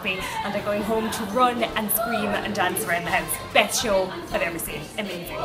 happy and they're going home to run and scream and dance around the house. Best show I've ever seen. Amazing.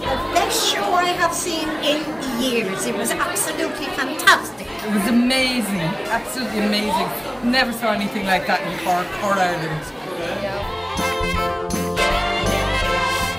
The best show I have seen in years. It was absolutely fantastic. It was amazing, absolutely amazing. Never saw anything like that in Cork or Ireland.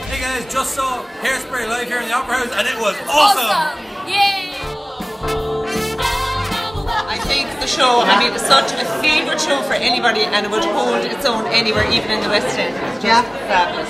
Hey guys, just saw Hairspray live here in the Opera House and it was awesome! I the show, I mean, it's such a favourite show for anybody and it would hold its own anywhere, even in the West End. It's just Yeah. fabulous.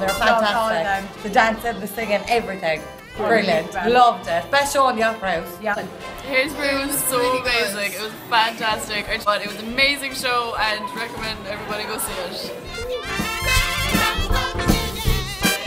They're fantastic. The dancing, the singing, everything. Brilliant. Loved it. Best show in the Opera House. Yeah. Hairspray was so amazing. It was fantastic. But it was an amazing show and recommend everybody go see it.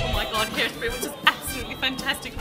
Oh my god, Hairspray was just absolutely fantastic.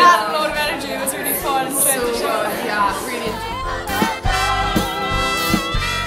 Love it. Yeah, a load of energy. It was really fun. So good. Uh, yeah, really.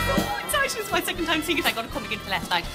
So excited. It's my second time seeing it. I got to come again for last night.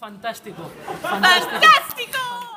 Fantástico. Fantastico!